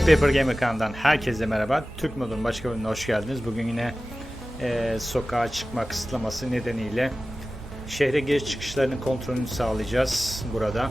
Black Paper Gamer kanalından herkese merhaba. Türk modunun başka bölümüne hoş geldiniz. Bugün yine e, sokağa çıkma kısıtlaması nedeniyle şehre giriş çıkışlarının kontrolünü sağlayacağız burada.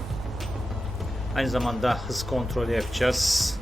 Aynı zamanda hız kontrolü yapacağız.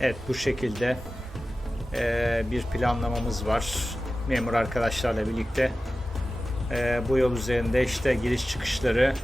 Evet bu şekilde e, bir planlamamız var. Memur arkadaşlarla birlikte e, bu yol üzerinde işte giriş çıkışları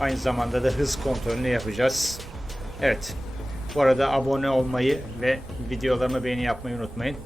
aynı zamanda da hız kontrolünü yapacağız. Evet. Bu arada abone olmayı ve videolarımı beğeni yapmayı unutmayın.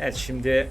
Evet şimdi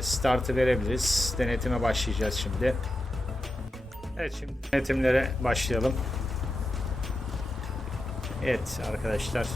startı verebiliriz. Denetime başlayacağız şimdi. Evet şimdi denetimlere başlayalım. Evet arkadaşlar.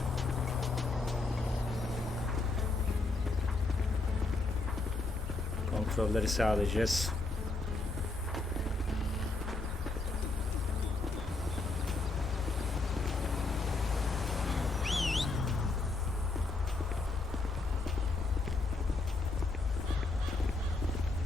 Kontrolleri sağlayacağız.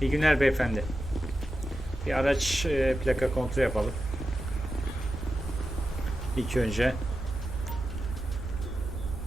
İyi günler beyefendi. Bir araç e, plaka kontrol yapalım. İlk önce.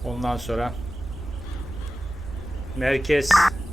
Ondan sonra Merkez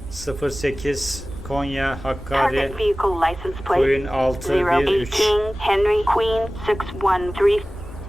08 Konya Hakkari Target vehicle license plate Koyun 6 1 3 018 Henry Queen 613.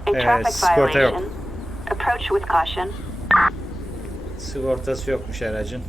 A Eh, traffic sigorta yok. sigortası yokmuş aracın.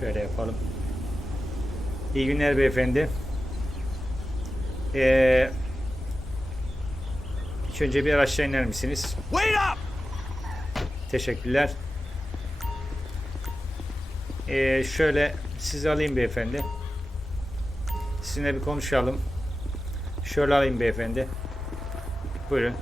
Şöyle yapalım. İyi günler beyefendi. Ee, ilk önce bir aşağı iner misiniz? Wait up! Teşekkürler. Ee, şöyle sizi alayım beyefendi. Sizinle bir konuşalım. Şöyle alayım beyefendi. Buyurun.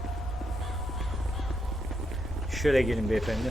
Şöyle gelin beyefendi.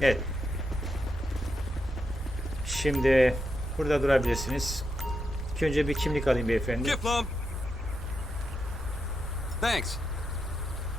Evet. Şimdi burada durabilirsiniz. İlk önce bir kimlik alayım beyefendi. Thanks.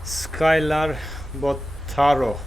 Skylar Botaro.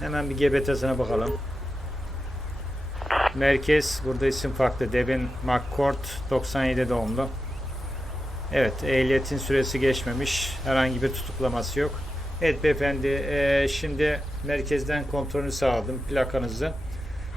Hemen bir GBT'sine bakalım. Merkez, burada isim farklı. Devin McCourt, 97 doğumlu. Evet, ehliyetin süresi geçmemiş. Herhangi bir tutuklaması yok. Evet beyefendi, eee, şimdi merkezden kontrolünü sağladım, plakanızı.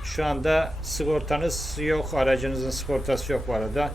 Şu anda sigortanız yok, aracınızın sigortası yok bu arada.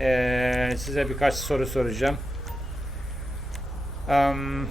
Eee, size birkaç soru soracağım. Am,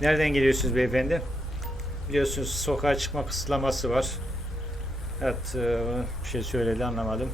Nereden geliyorsunuz beyefendi? Biliyorsunuz sokağa çıkma kısıtlaması var. Evet, e, bir şey söyledi anlamadım.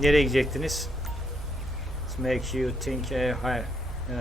Nereye gidecektiniz? Make you think, e, hayır, e,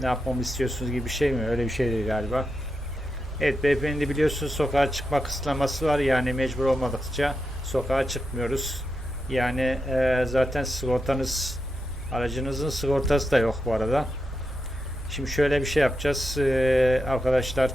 ne yapmamı istiyorsunuz gibi bir şey mi? Öyle bir şey değil galiba. Evet beyefendi biliyorsunuz sokağa çıkma kısıtlaması var. Yani mecbur olmadıkça sokağa çıkmıyoruz. Yani e, zaten sigortanız, aracınızın sigortası da yok bu arada. Şimdi şöyle bir şey yapacağız. Ee, arkadaşlar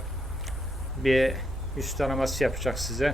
bir üst taraması yapacak size.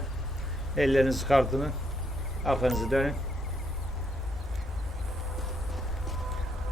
Ellerinizi kaldırın. Arkanızı dönün.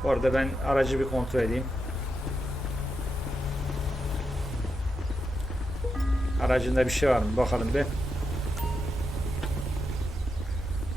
Bu arada ben aracı bir kontrol edeyim. Aracında bir şey var mı? Bakalım bir.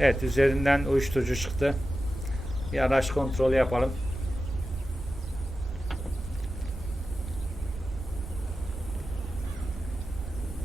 Evet üzerinden uyuşturucu çıktı. Bir araç kontrolü yapalım.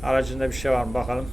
Aracında bir şey var mı bakalım.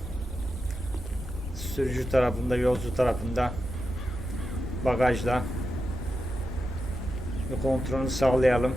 Sürücü tarafında, yolcu tarafında, bagajda. Bir kontrolünü sağlayalım.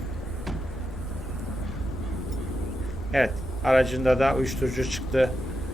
Evet, aracında da uyuşturucu çıktı.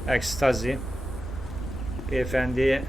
Ekstazi. Beyefendiyi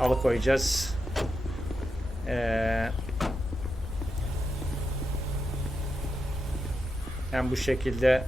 alıkoyacağız. Ee, hem bu şekilde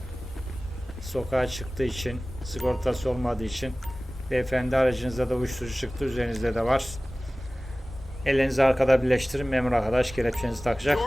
sokağa çıktığı için, sigortası olmadığı için beyefendi aracınızda da uyuşturucu çıktı, üzerinizde de var. Ellerinizi arkada birleştirin, memur arkadaş kelepçenizi takacak.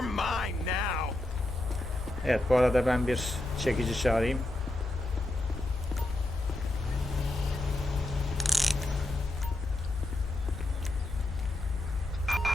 Evet, bu arada ben bir çekici çağırayım.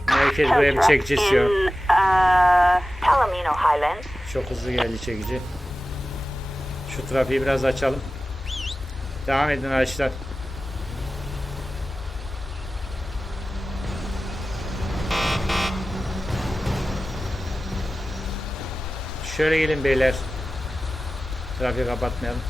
Merkez buraya bir çekici istiyor. Uh. Çok hızlı geldi çekici. Şu trafiği biraz açalım. Devam edin arkadaşlar. Şöyle gelin beyler. Trafiği kapatmayalım.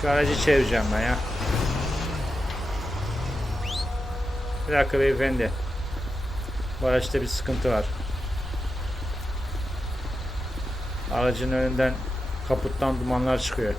Şu aracı çevireceğim ben ya. Bir dakika beyefendi. Bu araçta bir sıkıntı var. Aracın önünden kaputtan dumanlar çıkıyor.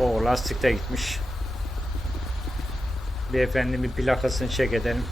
O lastik de gitmiş. Beyefendi bir plakasını çek edelim.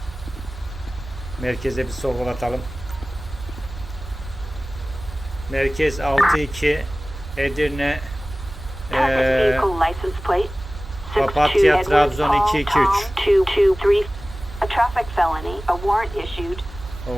Merkeze bir sorgulatalım. Merkez 62 Edirne plate. Papatya, 62 Trabzon, Edwards 223. Hall, 223. A traffic felony. A warrant issued.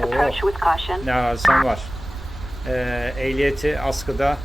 Approach with caution. ne ararsan var. Eee, ehliyeti askıda.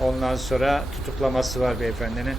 Ondan sonra tutuklaması var beyefendinin.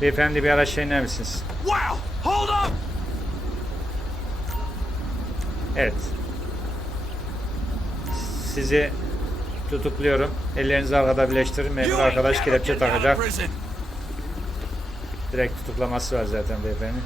Beyefendi bir araçla iner misiniz? Wow! Hold up! Evet. Sizi tutukluyorum. Ellerinizi arkada birleştirin. Memur arkadaş kelepçe takacak. Direkt tutuklaması var zaten beyefendi.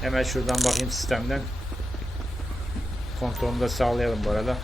Hemen şuradan bakayım sistemden. Kontrolünü de sağlayalım bu arada.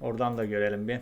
Oradan da görelim bir.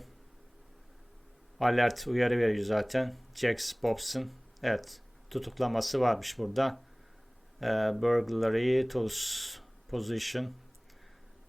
Alert uyarı veriyor zaten. Jax Bobson. Evet. Tutuklaması varmış burada. Ee, burglary tools position.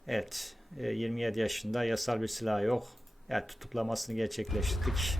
Evet. e, 27 yaşında. Yasal bir silah yok. Evet. Tutuklamasını gerçekleştirdik.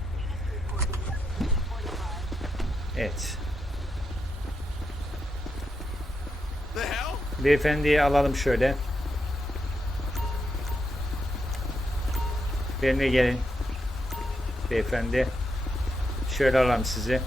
Evet. Beyefendiyi alalım şöyle. Benimle gelin. Beyefendi. Şöyle alalım sizi.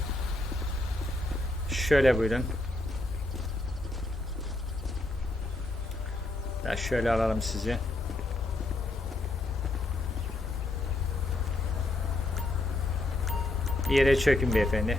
Şöyle buyurun. Ya şöyle alalım sizi. Bir yere çökün beyefendi.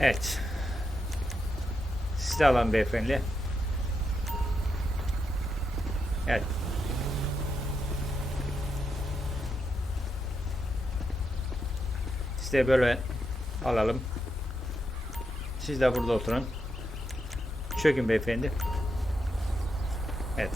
Evet. Siz de alın beyefendi. Evet. De böyle alalım. Siz de burada oturun. Çökün beyefendi. Evet.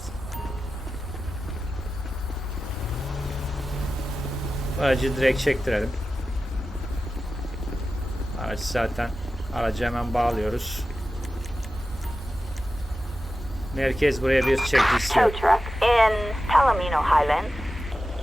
Aracı direkt çektirelim. Araç zaten aracı hemen bağlıyoruz. Merkez buraya bir Palomino Highlands.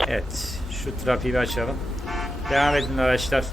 Evet. Şu trafiği açalım. Devam edin araçlar.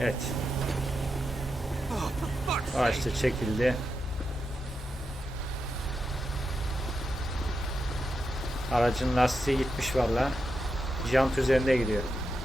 Evet. Da çekildi. Aracın lastiği gitmiş valla. Jant üzerinde gidiyor.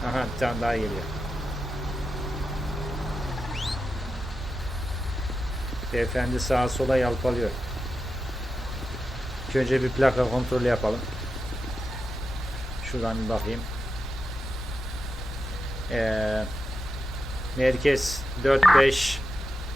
Aha bir tane daha geliyor. Beyefendi sağa sola yalpalıyor. İlk önce bir plaka kontrolü yapalım. Şuradan bir bakayım. Ee, merkez 45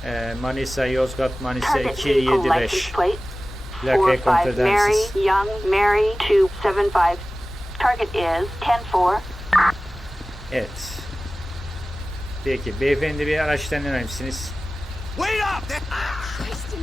ee, Manisa Yozgat Manisa Target vehicle license 275 plate. Plakayı 45 kontrol eder Mary misiniz? Young Mary 275. Target is 104. Evet. Peki beyefendi bir araçtan iner misiniz? Wait up!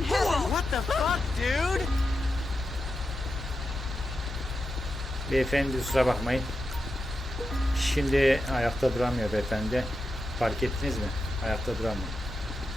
Whoa, what the fuck, dude? Beyefendi kusura bakmayın. Şimdi ayakta duramıyor beyefendi. Fark ettiniz mi? Ayakta duramıyor.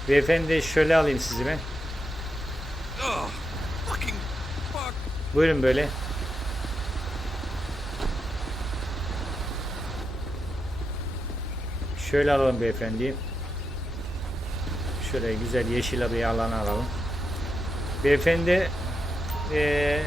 Beyefendi şöyle alayım sizi ben. Oh. Buyurun böyle. Şöyle alalım beyefendi. Şöyle güzel yeşil bir alan alalım. Beyefendi eee,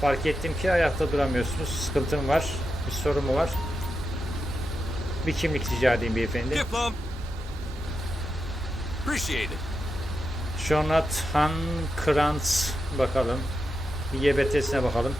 fark ettim ki ayakta duramıyorsunuz. Sıkıntım var. Bir sorun mu var? Bir kimlik rica edeyim beyefendi. Appreciate it. Jonathan Krantz bakalım. YBT'sine bakalım.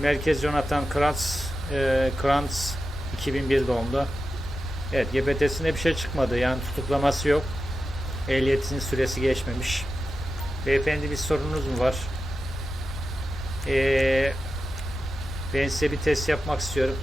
Merkez Jonathan Krantz e, Krantz 2001 doğumlu. Evet GBT'sinde bir şey çıkmadı. Yani tutuklaması yok. Ehliyetinin süresi geçmemiş. Beyefendi bir sorunuz mu var? Ee, ben size bir test yapmak istiyorum.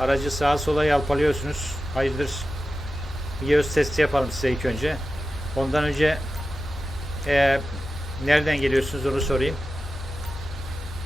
Aracı sağa sola yalpalıyorsunuz. Hayırdır? Bir göz testi yapalım size ilk önce. Ondan önce ee, nereden geliyorsunuz onu sorayım.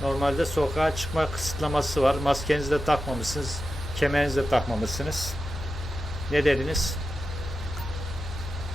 Normalde sokağa çıkma kısıtlaması var. Maskenizi de takmamışsınız. Kemerinizi de takmamışsınız. Ne dediniz?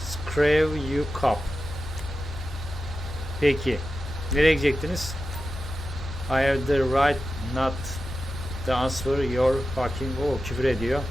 Scrave you cup. Peki. Nereye gidecektiniz? I have the right not to answer your fucking o küfür ediyor.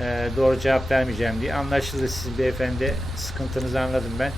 Ee, doğru cevap vermeyeceğim diye. Anlaşıldı sizin beyefendi. Sıkıntınızı anladım ben.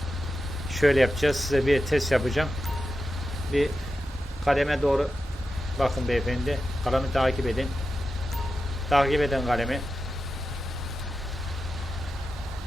Şöyle yapacağız. Size bir test yapacağım. Bir kaleme doğru bakın beyefendi. Kalemi takip edin. Takip edin kalemi.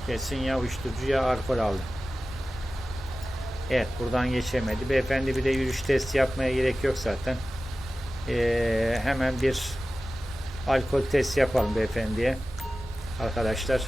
Kesin ya uyuşturucu ya alkol aldı. Evet buradan geçemedi. Beyefendi bir de yürüyüş testi yapmaya gerek yok zaten. Ee, hemen bir alkol testi yapalım beyefendiye. Arkadaşlar.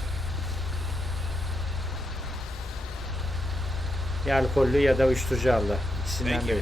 Ya alkollü ya da uyuşturucu aldı. İkisinden biri.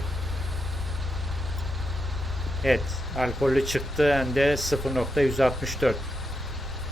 Evet. Alkollü çıktı hem de 0.164.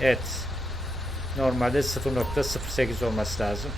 Evet. Normalde 0.08 olması lazım.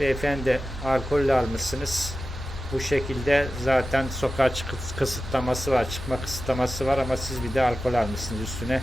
Beyefendi alkollü almışsınız. Bu şekilde zaten sokağa çıkış kısıtlaması var, çıkma kısıtlaması var ama siz bir de alkol almışsınız üstüne.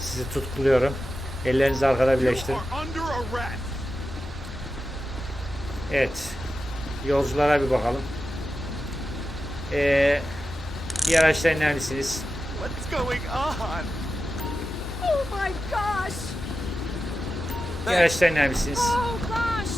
Sizi tutukluyorum. Ellerinizi arkada birleştirin. Evet. Yolculara bir bakalım. Ee, bir araçtan iner misiniz? What's going on? Oh my gosh! Bir araçtan iner misiniz? Oh gosh!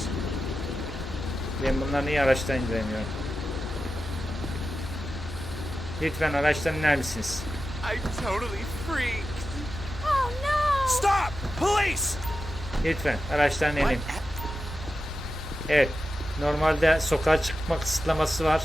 Ben bunları niye araçtan indiremiyorum? Lütfen araçtan iner misiniz? I'm totally freaked. Stop! Police! Lütfen araçtan inin. Evet. Normalde sokağa çıkma kısıtlaması var.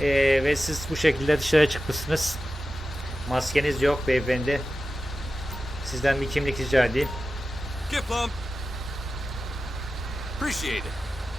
Ee, ve siz bu şekilde dışarı çıkmışsınız. Maskeniz yok beyefendi. Sizden bir kimlik rica edeyim.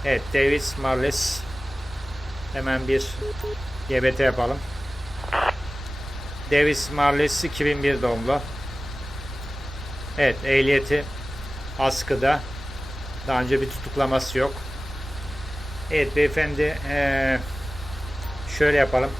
Evet Davis Marles. Hemen bir GBT yapalım. Davis Marles 2001 doğumlu. Evet ehliyeti askıda. Daha önce bir tutuklaması yok. Evet beyefendi eee, şöyle yapalım.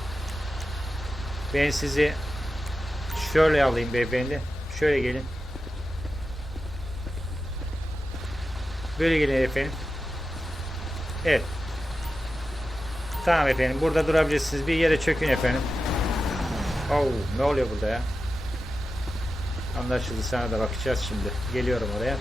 Ben sizi şöyle alayım beyefendi. Şöyle gelin. Böyle gelin efendim. Evet. Tamam efendim. Burada durabilirsiniz. Bir yere çökün efendim. Oh, ne oluyor burada ya? Anlaşıldı. Sana da bakacağız şimdi. Geliyorum oraya.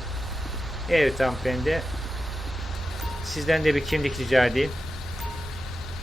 Evet hanımefendi. Sizden de bir kimlik rica edeyim.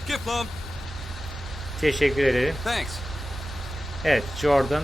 Plump. Teşekkür ederim. Thanks. Evet, Jordan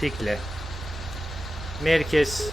Pickle. Merkez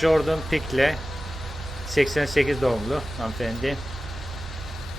Jordan Pickle 88 doğumlu hanımefendi.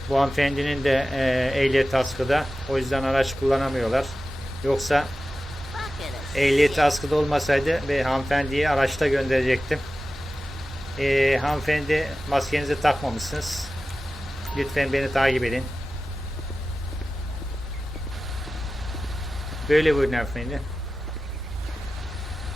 Bu hanımefendinin de e, ehliyet askıda. O yüzden araç kullanamıyorlar. Yoksa ehliyet askıda olmasaydı ve hanımefendiyi araçta gönderecektim. E, hanımefendi maskenizi takmamışsınız. Lütfen beni takip edin. Böyle buyurun hanımefendi.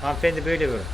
Hanımefendi böyle buyurun.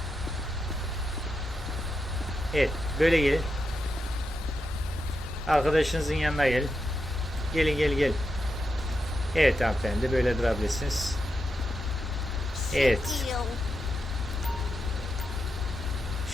Evet, böyle gelin. Arkadaşınızın yanına gelin. Gelin, gelin, gelin. Evet hanımefendi, böyle durabilirsiniz. Evet.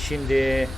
Şimdi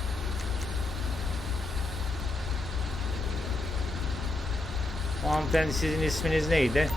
hanımefendi sizin isminiz neydi?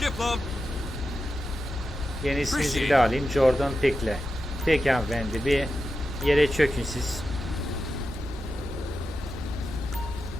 Get plump. Yeni isminizi bir daha alayım. Jordan Pickle. Peki hanımefendi bir yere çökün siz.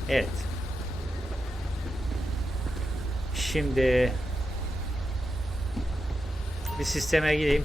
Evet. Şimdi bir sisteme gireyim.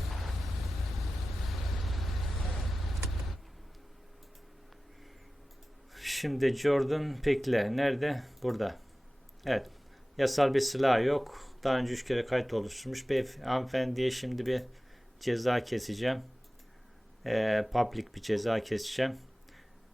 Şimdi Jordan Pickle nerede? Burada. Evet. Yasal bir silah yok. Daha önce 3 kere kayıt oluşturmuş. Beyef hanımefendiye şimdi bir ceza keseceğim. Ee, public bir ceza keseceğim.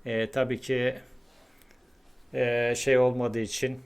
Ee, tabii ki ee, şey olmadığı için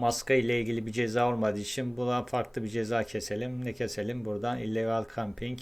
maska ile ilgili bir ceza olmadığı için buna farklı bir ceza keselim. Ne keselim buradan? Illegal camping,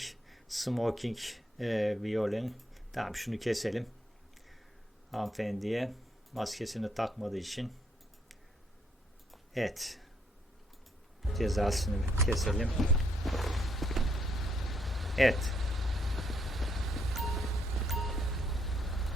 smoking, e, violin. Tamam şunu keselim. Hanımefendiye maskesini takmadığı için. Evet. Cezasını keselim. Evet.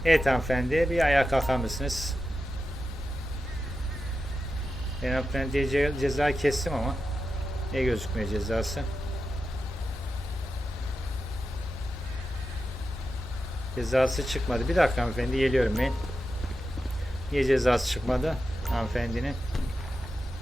Evet hanımefendi bir ayağa kalkar mısınız? Ben ce- ceza kestim ama ne gözükmüyor cezası? Cezası çıkmadı. Bir dakika hanımefendi geliyorum ben. Niye cezası çıkmadı hanımefendinin?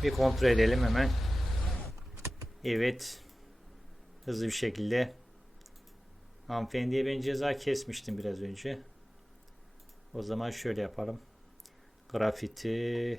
Bir kontrol edelim hemen. Evet. Hızlı bir şekilde. Hanımefendiye ben ceza kesmiştim biraz önce. O zaman şöyle yapalım. Grafiti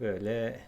böyle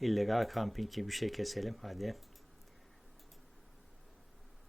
illegal camping gibi bir şey keselim. Hadi.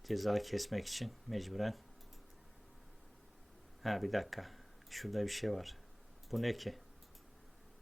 Ceza kesmek için mecburen. Ha bir dakika. Şurada bir şey var. Bu ne ki?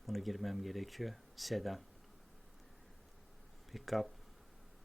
Bunu girmem gerekiyor. Sedan. Pickup.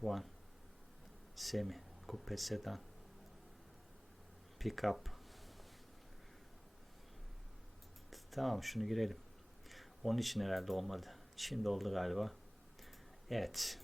One. Semi. Coupe sedan. Pickup. Tamam şunu girelim. Onun için herhalde olmadı. Şimdi oldu galiba. Evet.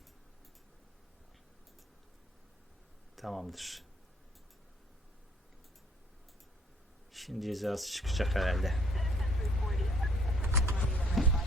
Tamamdır. Şimdi cezası çıkacak herhalde.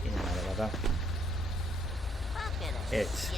İnin arabadan. Evet.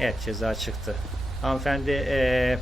Evet ceza çıktı. Hanımefendi eee,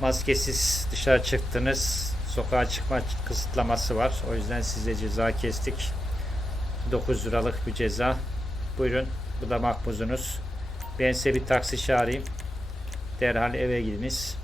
maskesiz dışarı çıktınız. Sokağa çıkma kısıtlaması var. O yüzden size ceza kestik. 9 liralık bir ceza. Buyurun. Bu da makbuzunuz. Ben size bir taksi çağırayım. Derhal eve gidiniz.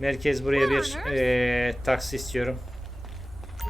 Merkez buraya bir eee, taksi istiyorum.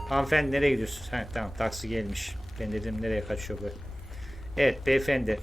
Hanımefendi nereye gidiyorsunuz? Ha, tamam taksi gelmiş. Ben dedim nereye kaçıyor bu? Evet beyefendi.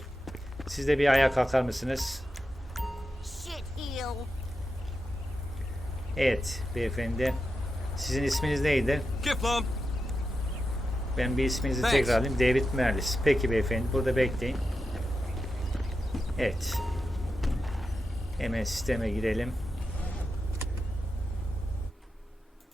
Siz de bir ayağa kalkar mısınız? Evet beyefendi. Sizin isminiz neydi? Kiflum. Ben bir isminizi Thanks. tekrarlayayım. David Merlis. Peki beyefendi. Burada bekleyin. Evet. Hemen sisteme girelim.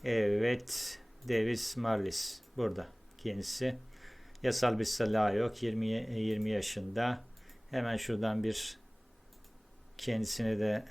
Evet. Davis Marlis. Burada. Kendisi. Yasal bir silahı yok. 20, 20 yaşında. Hemen şuradan bir kendisine de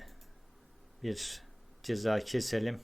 bir ceza keselim.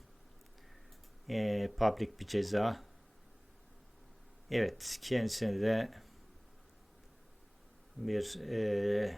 Ee, public bir ceza. Evet, kendisine de bir eee,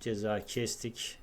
ceza kestik.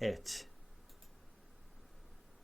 Evet.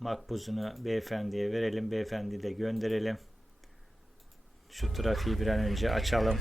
Makbuzunu beyefendiye verelim. Beyefendi de gönderelim. Şu trafiği bir an önce açalım.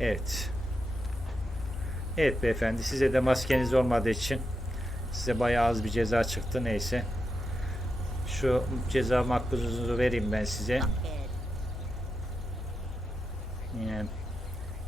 Evet. Evet beyefendi size de maskeniz olmadığı için size bayağı az bir ceza çıktı. Neyse. Şu ceza makbuzunuzu vereyim ben size. Yani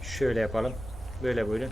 şöyle yapalım. Böyle buyurun.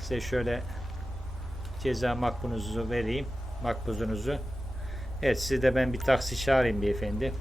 Size şöyle ceza makbuzunuzu vereyim. Makbuzunuzu. Evet size de ben bir taksi çağırayım beyefendi.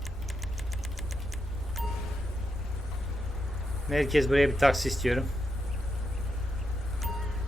Merkez buraya bir taksi istiyorum.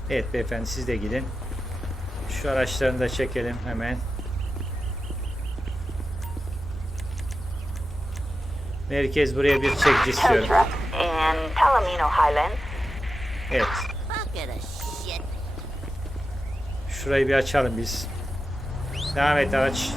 Evet beyefendi siz de gidin. Şu araçlarını da çekelim hemen. Merkez buraya bir çekici istiyorum. Evet. Şurayı bir açalım biz. Devam et aç.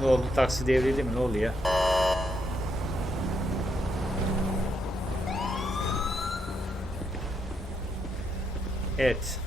Ne oldu? Taksi devrildi mi? Ne oluyor? Evet.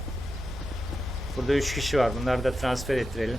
Burada 3 kişi var. Bunları da transfer ettirelim.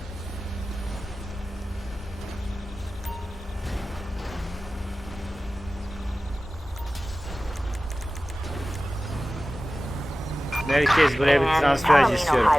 Merkez buraya bir Palomino istiyorum.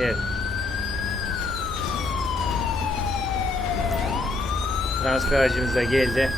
Evet. Transfer aracımız da geldi.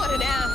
What an ass.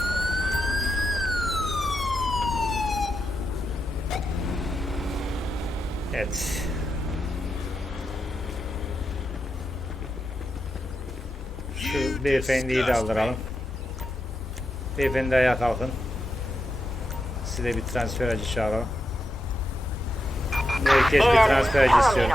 Evet. Şu beyefendiyi de aldıralım. Beyefendi ayağa kalkın. Size bir transfer acı çağıralım. Herkes bir transfer acı istiyor.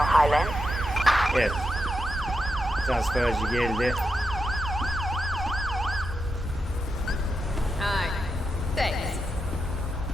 Evet. Transfer acı geldi.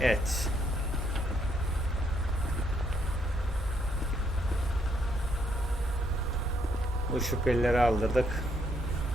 Evet. Bu şüphelileri aldırdık.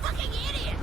Fucking idiot!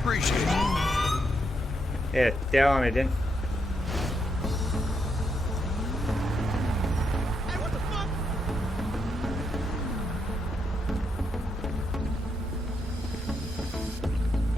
Appreciate it. Evet, devam edin.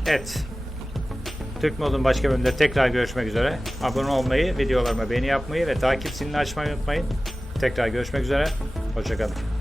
Evet. Türk Mod'un başka bölümünde tekrar görüşmek üzere. Abone olmayı, videolarıma beğeni yapmayı ve takip zilini açmayı unutmayın. Tekrar görüşmek üzere. Hoşçakalın.